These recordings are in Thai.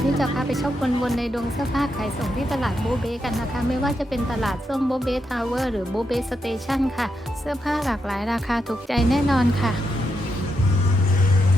วันนี้จะพาไปชอบวนๆในดงเสื้อผ้าขายส่งที่ตลาดโบเบกันนะคะ ไม่ว่าจะเป็นตลาดส้มโบเบทาวเวอร์หรือโบเบสเตชันค่ะ เสื้อผ้าหลากหลายราคาถูกใจแน่นอนค่ะ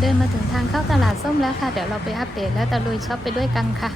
เดินมาถึงทางเข้าตลาดส้มแล้วค่ะ เดี๋ยวเราไปอัปเดตและตะลุยช็อปไปด้วยกันค่ะ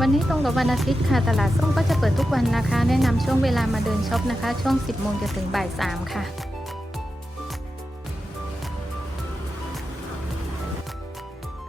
วันนี้ตรงกับวันอาทิตย์ค่ะ ตลาดส้มก็จะเปิดทุกวันนะคะ แนะนำช่วงเวลามาเดินช็อปนะคะ ช่วง 10โมงจนถึงบ่าย3ค่ะ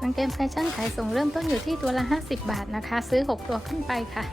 างเกงแฟชั่นขายส่งเริ่มต้นอยู่ที่ตัวละ 50 บาทนะคะ ซื้อ 6 ตัวขึ้นไปค่ะ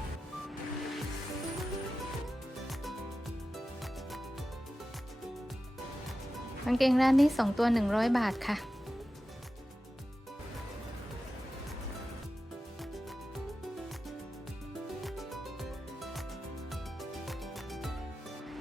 กางเกงร้านนี้ 2 ตัว 100 บาทค่ะ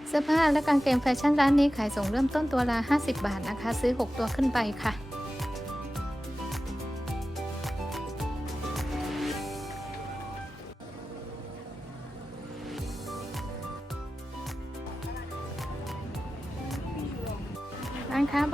เสื้อผ้าและกางเกงแฟชั่นร้านนี้ขายส่งเริ่มต้นตัวละ 50 บาทนะคะ ซื้อ 6 ตัวขึ้นไปค่ะ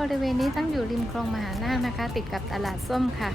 บริเวณนี้ตั้งอยู่ริมคลองมหานาคนะคะ ติดกับตลาดส้มค่ะ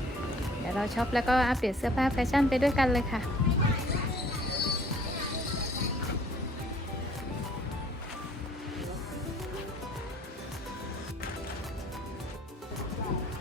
เดี๋ยวเราช็อปแล้วก็อัปเดตเสื้อผ้าแฟชั่นไปด้วยกันเลยค่ะ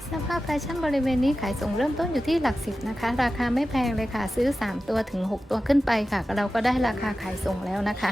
เสื้อผ้าแฟชั่นบริเวณนี้ขายส่งเริ่มต้นอยู่ที่หลักสิบนะคะ ราคาไม่แพงเลยค่ะ ซื้อ 3 ตัวถึง 6 ตัวขึ้นไปค่ะ เราก็ได้ราคาขายส่งแล้วนะคะ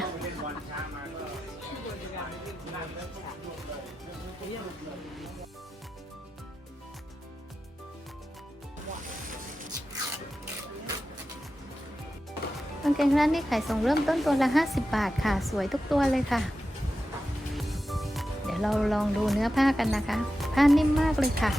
กงเกงร้านนี้ขายส่งเริ่มต้นตัวละ 50 บาทค่ะ สวยทุกตัวเลยค่ะ เดี๋ยวเราลองดูเนื้อผ้ากันนะคะ ผ้านิ่มมากเลยค่ะ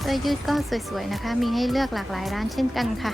เสื้อยืดก็สวยๆนะคะ มีให้เลือกหลากหลายร้านเช่นกันค่ะ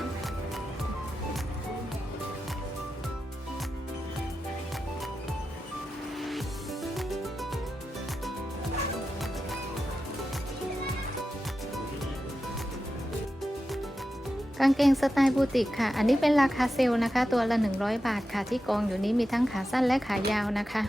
างเกงสไตล์บูติกค่ะ อันนี้เป็นราคาเซลล์นะคะ ตัวละ 100 บาทค่ะ ที่กองอยู่นี้มีทั้งขาสั้นและขายาวนะคะ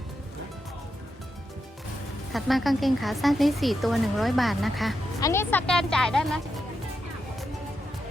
ถัดมากางเกงขาสั้นนี่4ตัว 100 บาทนะคะ อันนี้สแกนจ่ายได้ไหม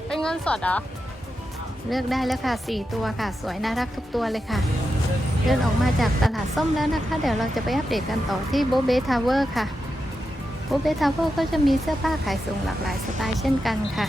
เป็นเงินสดเหรอ เลือกได้แล้วค่ะ 4 ตัวค่ะ สวยน่ารักทุกตัวเลยค่ะ เดินออกมาจากตลาดส้มแล้วนะคะ เดี๋ยวเราจะไปอัปเดตกันต่อที่โบเบทาวเวอร์ค่ะโบเบทาวเวอร์ก็จะมีเสื้อผ้าขายส่งหลากหลายสไตล์เช่นกันค่ะ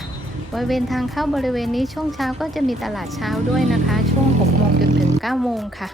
บริเวณทางเข้าบริเวณนี้ช่วงเช้าก็จะมีตลาดเช้าด้วยนะคะ ช่วง6โมงจนถึง9โมงค่ะ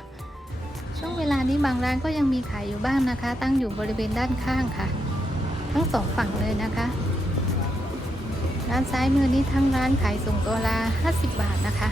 ช่วงเวลานี้บางร้านก็ยังมีขายอยู่บ้างนะคะ ตั้งอยู่บริเวณด้านข้างค่ะ ทั้งสองฝั่งเลยนะคะด้านซ้ายมือนี้ทั้งร้านขายส่งตัวละ50 บาทนะคะ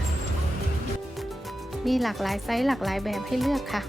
มีหลากหลายไซส์หลากหลายแบบให้เลือกค่ะ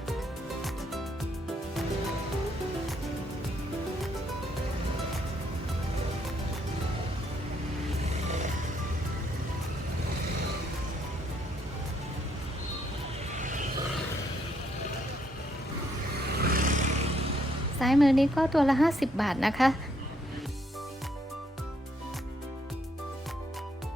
ซ้ายมือนี้ก็ตัวละ 50 บาทนะคะ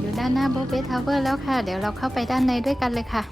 อยู่ด้านหน้าโบเบทาวเวอร์แล้วค่ะ เดี๋ยวเราเข้าไปด้านในด้วยกันเลยค่ะ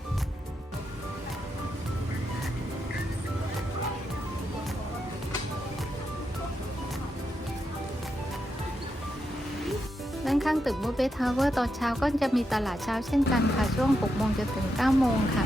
ด้านข้างตึกโบเบทาวเวอร์ตอนเช้าก็จะมีตลาดเช้าเช่นกันค่ะ ช่วง 6 โมงจนถึง 9 โมงค่ะ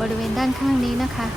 บริเวณด้านข้างนี้นะคะ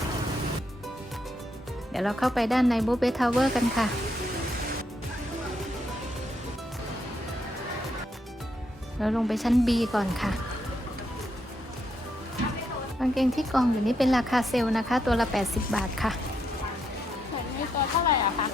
ดี๋ยวเราเข้าไปด้านในโบเบทาวเวอร์กันค่ะ เราลงไปชั้น B ก่อนค่ะกางเกงที่กองอยู่นี้เป็นราคาเซลล์นะคะ ตัวละ 80 บาทค่ะเหมือนมีตัวเท่าไหร่อะคะ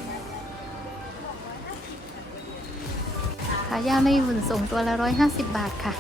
ขายาวในหุ่นส่งตัวละ 150 บาทค่ะ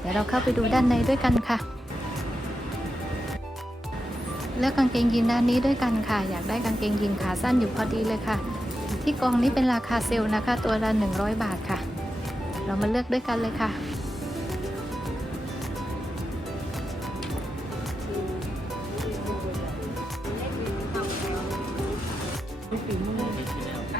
เดี๋ยวเราเข้าไปดูด้านในด้วยกันค่ะ เลือกกางเกงยีนด้านนี้ด้วยกันค่ะ อยากได้กางเกงยีนขาสั้นอยู่พอดีเลยค่ะ ที่กองนี้เป็นราคาเซลล์นะคะ ตัวละ100 บาทค่ะ เรามาเลือกด้วยกันเลยค่ะ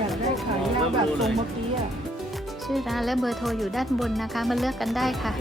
อยากได้ขายาวแบบทรงเมื่อกี้อะชื่อร้านและเบอร์โทรอยู่ด้านบนนะคะ มาเลือกกันได้ค่ะ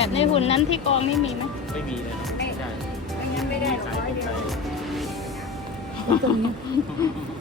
แบบในหุ่นนั้นที่กองนี่มีไหมไม่มีเลยใช่ไม่งั้นไม่ได้หรอกร้เดียว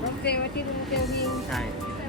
รเซลล์ที่รถเซลมีใช่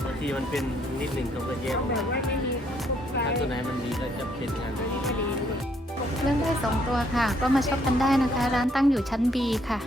บางทีมันเป็นนิดหนึ่งเขาก็แยกอาแบบว่าไม่มีถ้าตัวไหนมันมีก็จะเป็นงานตัวนี้เรื่องได้สองตัวค่ะ ก็มาช็อปกันได้นะคะ ร้านตั้งอยู่ชั้น B ค่ะ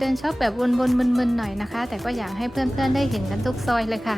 เดินช็อปแบบวนๆมึนๆหน่อยนะคะ แต่ก็อยากให้เพื่อนๆได้เห็นกันทุกซอยเลยค่ะ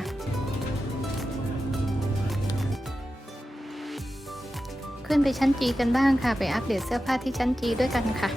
ขึ้นไปชั้นจีกันบ้างค่ะ ไปอัปเดตเสื้อผ้าที่ชั้นจีด้วยกันค่ะ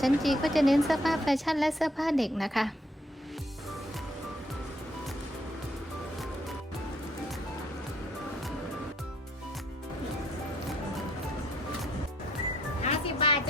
ชั้นจีก็จะเน้นเสื้อผ้าแฟชั่นและเสื้อผ้าเด็กนะคะ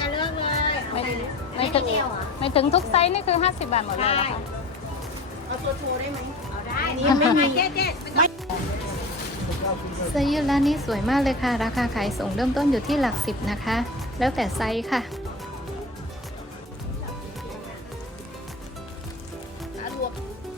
จะเลิกเลยไม่ถึงไม่ถึงเดียวเหรอไม่ถึงทุกไซส์นี่คือ 50 บาทหมดเลยนะคะเอาตัวโชว์ได้ไหมเอาได้อันนี้ไม่มีแค่เจ็ดไม่ต้อง เสื้อยืดร้านนี้สวยมากเลยค่ะ ราคาขายส่งเริ่มต้นอยู่ที่หลักสิบนะคะ แล้วแต่ไซส์ค่ะเอาลวก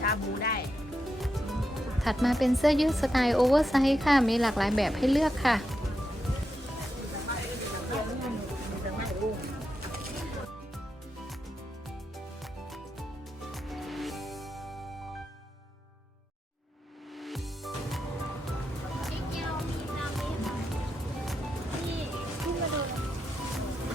ชาบูได้ ถัดมาเป็นเสื้อยืดสไตล์โอเวอร์ไซส์ค่ะ มีหลากหลายแบบให้เลือกค่ะ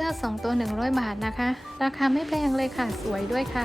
สื้อ 2 ตัว 100 บาทนะคะ ราคาไม่แพงเลยค่ะ สวยด้วยค่ะ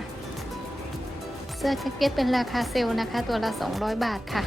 เสื้อแจ็คเก็ตเป็นราคาเซลล์นะคะ ตัวละ 200 บาทค่ะ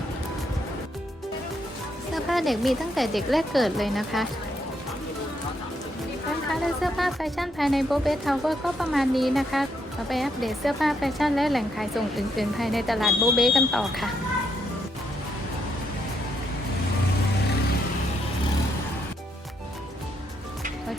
เสื้อผ้าเด็กมีตั้งแต่เด็กแรกเกิดเลยนะคะร้านค้าและเสื้อผ้าแฟชั่นภายในโบเบสทาวเวอร์ก็ประมาณนี้นะคะเราไปอัปเดตเสื้อผ้าแฟชั่นและแหล่งขายส่งอื่นๆ ภายในตลาดโบเบสกันต่อค่ะ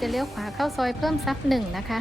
จะเลี้ยวขวาเข้าซอยเพิ่มซับหนึ่งนะคะ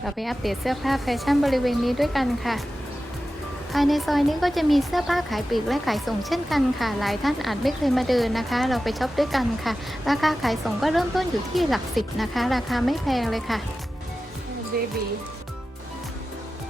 เราไปอัปเดตเสื้อผ้าแฟชั่นบริเวณนี้ด้วยกันค่ะ ภายในซอยนี้ก็จะมีเสื้อผ้าขายปลีกและขายส่งเช่นกันค่ะ หลายท่านอาจไม่เคยมาเดินนะคะ เราไปช็อปด้วยกันค่ะ ราคาขายส่งก็เริ่มต้นอยู่ที่หลักสิบนะคะ ราคาไม่แพงเลยค่ะเบบี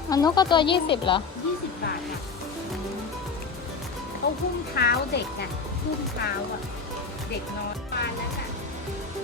อันนู้นก็ตัว 20เหรอยี่สิบบาทค่ะเขาหุ้มเท้าเด็กอะหุ้มเท้าอะ เด็กน้อยประมาณนั้นอะ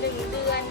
หนึ่งเดือน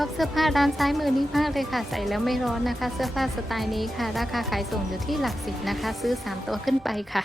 ชอบเสื้อผ้าร้านซ้ายมือนี้มากเลยค่ะ ใส่แล้วไม่ร้อนนะคะ เสื้อผ้าสไตล์นี้ค่ะ ราคาขายส่งอยู่ที่หลักสิบนะคะ ซื้อ 3 ตัวขึ้นไปค่ะ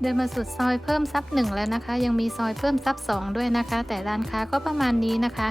เดินมาสุดซอยเพิ่มซับหนึ่งแล้วนะคะ ยังมีซอยเพิ่มซับสองด้วยนะคะ แต่ร้านค้าก็ประมาณนี้นะคะ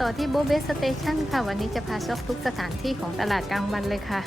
ต่อที่โบเบสสเตชันค่ะ วันนี้จะพาช็อปทุกสถานที่ของตลาดกลางวันเลยค่ะ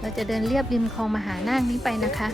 เราจะเดินเรียบริมคลองมหานาคนี้ไปนะคะ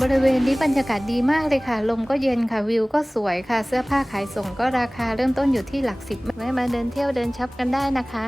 บริเวณนี้บรรยากาศดีมากเลยค่ะ ลมก็เย็นค่ะวิวก็สวยค่ะ เสื้อผ้าขายส่งก็ราคาเริ่มต้นอยู่ที่หลักสิบแวะมาเดินเที่ยวเดินช็อปกันได้นะคะ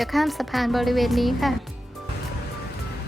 จะข้ามสะพานบริเวณนี้ค่ะ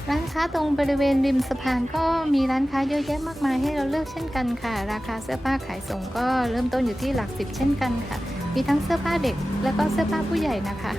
ร้านค้าตรงบริเวณริมสะพานก็มีร้านค้าเยอะแยะมากมายให้เราเลือกเช่นกันค่ะ ราคาเสื้อผ้าขายส่งก็เริ่มต้นอยู่ที่หลักสิบเช่นกันค่ะ มีทั้งเสื้อผ้าเด็ก และก็เสื้อผ้าผู้ใหญ่นะคะ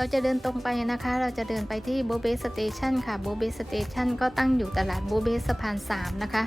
เราจะเดินตรงไปนะคะ เราจะเดินไปที่โบเบสสเตชันค่ะโบเบสสเตชันก็ตั้งอยู่ตลาดโบเบสสะพาน 3 นะคะ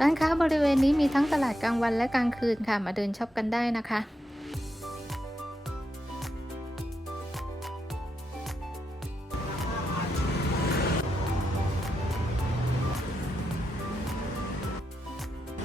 ร้านค้าบริเวณนี้มีทั้งตลาดกลางวันและกลางคืนค่ะ มาเดินช็อปกันได้นะคะ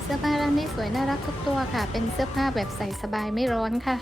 เสื้อผ้าร้านนี้สวยน่ารักทุกตัวค่ะ เป็นเสื้อผ้าแบบใส่สบายไม่ร้อนค่ะ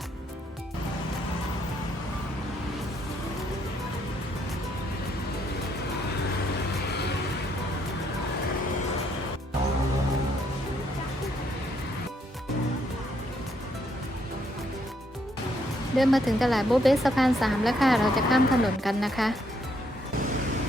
ดินมาถึงตลาดโบเบสสะพาน3แล้วค่ะ เราจะข้ามถนนกันนะคะ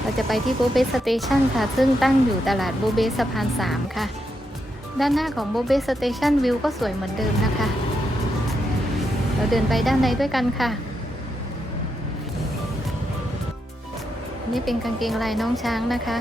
เราจะไปที่โบเบสสเตชันค่ะ ซึ่งตั้งอยู่ตลาดโบเบสสะพาน3ค่ะ ด้านหน้าของโบเบสสเตชันวิวก็สวยเหมือนเดิมนะคะ เราเดินไปด้านในด้วยกันค่ะ นี่เป็นกางเกงลายน้องช้างนะคะ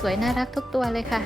สวยน่ารักทุกตัวเลยค่ะ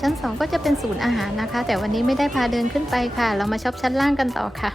ชั้น 2 ก็จะเป็นศูนย์อาหารนะคะ แต่วันนี้ไม่ได้พาเดินขึ้นไปค่ะ เรามาช็อปชั้นล่างกันต่อค่ะ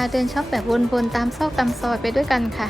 าเดินช็อปแบบวนๆตามซอกตามซอยไปด้วยกันค่ะ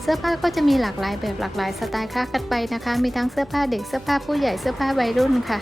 เสื้อผ้าก็จะมีหลากหลายแบบหลากหลายสไตล์คลากันไปนะคะ มีทั้งเสื้อผ้าเด็กเสื้อผ้าผู้ใหญ่เสื้อผ้าวัยรุ่นค่ะ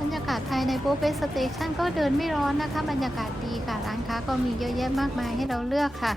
บรรยากาศภายในโบเบสสเตชันก็เดินไม่ร้อนนะคะ บรรยากาศดีค่ะ ร้านค้าก็มีเยอะแยะมากมายให้เราเลือกค่ะ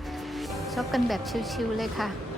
ช็อปกันแบบชิลๆเลยค่ะ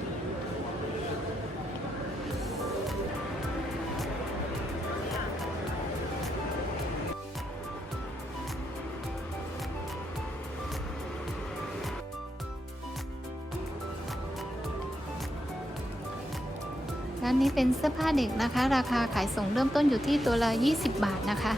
ร้านนี้เป็นเสื้อผ้าเด็กนะคะ ราคาขายส่งเริ่มต้นอยู่ที่ตัวละ 20 บาทนะคะ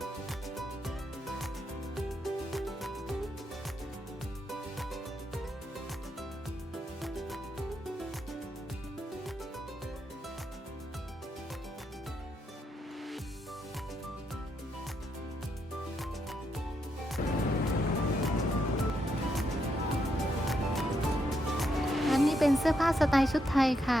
สื้อผ้าสไตล์ชุดไทยค่ะ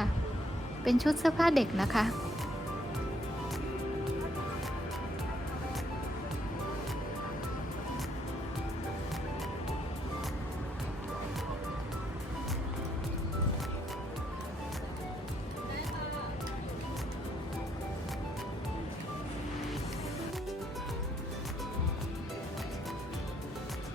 เป็นชุดเสื้อผ้าเด็กนะคะ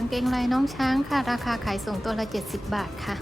างเกงลายน้องช้างค่ะ ราคาขายส่งตัวละ 70 บาทค่ะ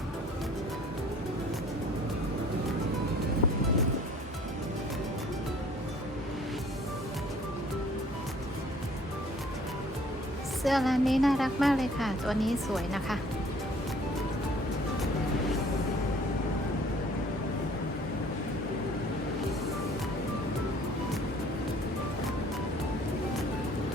เสื้อร้านนี้น่ารักมากเลยค่ะ ตัวนี้สวยนะคะ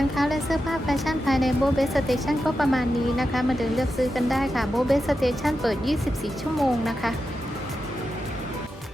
ร้านค้าและเสื้อผ้าแฟชั่นภายในโบเบสสเตชันก็ประมาณนี้นะคะ มาเดินเลือกซื้อกันได้ค่ะโบเบสสเตชันเปิด 24 ชั่วโมงนะคะ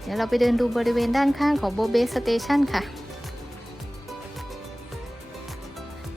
เดี๋ยวเราไปเดินดูบริเวณด้านข้างของโบเบสสเตชันค่ะ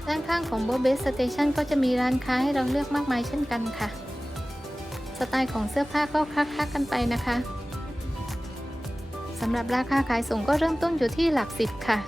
ด้านข้างของโบเบสสเตชันก็จะมีร้านค้าให้เราเลือกมากมายเช่นกันค่ะ สไตล์ของเสื้อผ้าก็คลักๆกันไปนะคะสำหรับราคาขายส่งก็เริ่มต้นอยู่ที่หลักสิบค่ะ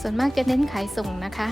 ส่วนมากจะเน้นขายส่งนะคะ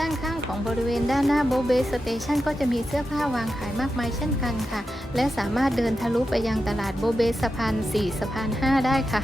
ด้านข้างของบริเวณด้านหน้าโบเบสเตชันก็จะมีเสื้อผ้าวางขายมากมายเช่นกันค่ะ และสามารถเดินทะลุไปยังตลาดโบเบสสะพาน4สะพาน 5 ได้ค่ะ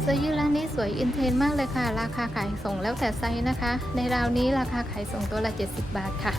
เสื้อยืดร้านนี้สวยอินเทรนมากเลยค่ะ ราคาขายส่งแล้วแต่ไซส์นะคะ ในราวนี้ราคาขายส่งตัวละ 70 บาทค่ะ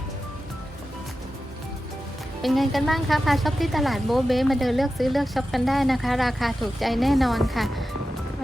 เป็นไงกันบ้างคะพาช็อปที่ตลาดโบเบมาเดินเลือกซื้อเลือกช็อปกันได้นะคะ ราคาถูกใจแน่นอนค่ะ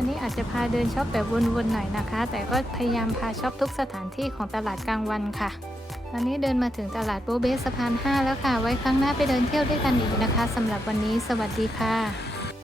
วันนี้อาจจะพาเดินช็อปแบบวนๆหน่อยนะคะ แต่ก็พยายามพาช็อปทุกสถานที่ของตลาดกลางวันค่ะตอนนี้เดินมาถึงตลาดโบเบสสะพาน 5 แล้วค่ะ ไว้ครั้งหน้าไปเดินเที่ยวด้วยกันอีกนะคะสำหรับวันนี้ สวัสดีค่ะ